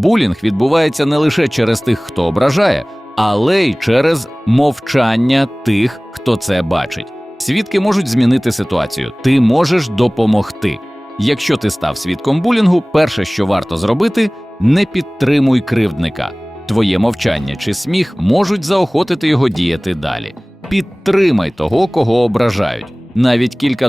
Булінг відбувається не лише через тих, хто ображає, але й через мовчання тих, хто це бачить. Свідки можуть змінити ситуацію. Ти можеш допомогти. Якщо ти став свідком булінгу, перше, що варто зробити, не підтримуй кривдника. Твоє мовчання чи сміх можуть заохотити його діяти далі. Підтримай того, кого ображають. Навіть кілька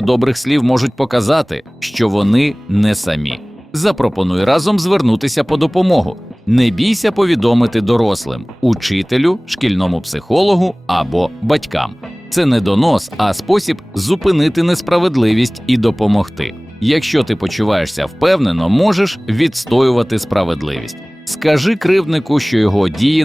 добрих слів можуть показати, що вони не самі. Запропонуй разом звернутися по допомогу. Не бійся повідомити дорослим, учителю, шкільному психологу або батькам. Це не донос, а спосіб зупинити несправедливість і допомогти. Якщо ти почуваєшся впевнено, можеш відстоювати справедливість. Скажи кривднику, що його дії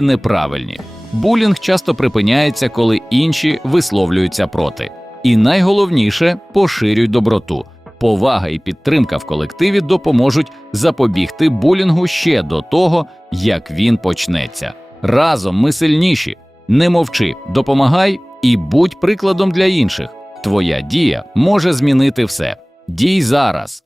неправильні. Булінг часто припиняється, коли інші висловлюються проти. І найголовніше поширюй доброту. Повага і підтримка в колективі допоможуть запобігти булінгу ще до того, як він почнеться. Разом ми сильніші. Не мовчи, допомагай і будь прикладом для інших. Твоя дія може змінити все. Дій зараз,